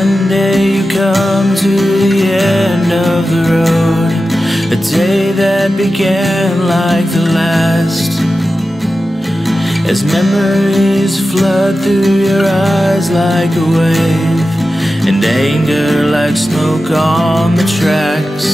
One day you come to the end of the road, a day that began like the last. As memories flood through your eyes like a wave, and anger like smoke on the tracks.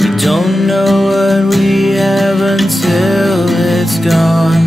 We don't know what we have until it's gone,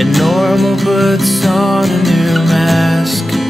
and normal puts on a new mask.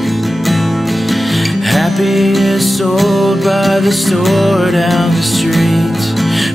Happiness sold by the store down the street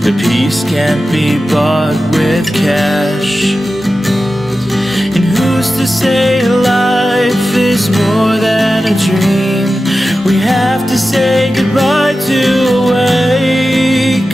But peace can't be bought with cash And who's to say life is more than a dream We have to say goodbye to awake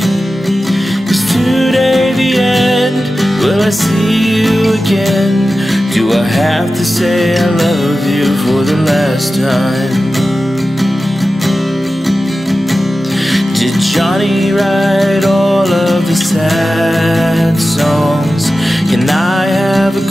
Is today the end? Will I see you again? Do I have to say I love you for the last time?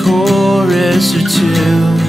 Chorus or two?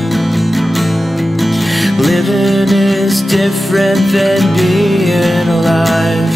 Living is different than being alive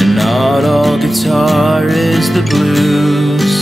And not all guitar is the blues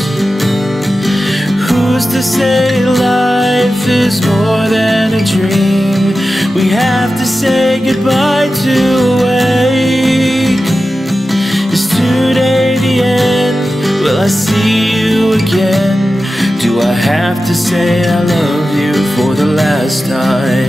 Who's to say life is more than a dream? We have to say goodbye to awake Is today the end? Will I see you again? Do I have to say I love you for the last time?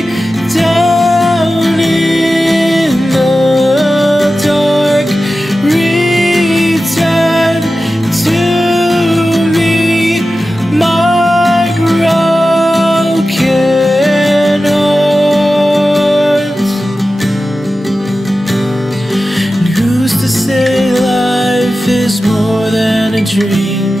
Is more than a dream?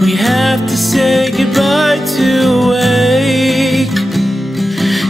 We have to say goodbye to wake.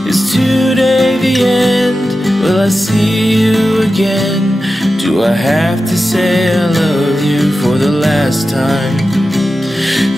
Is today the end? Will I see you again? Do I have to say I love you for the last time?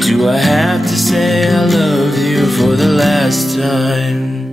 Do I have to say I love you for the last time?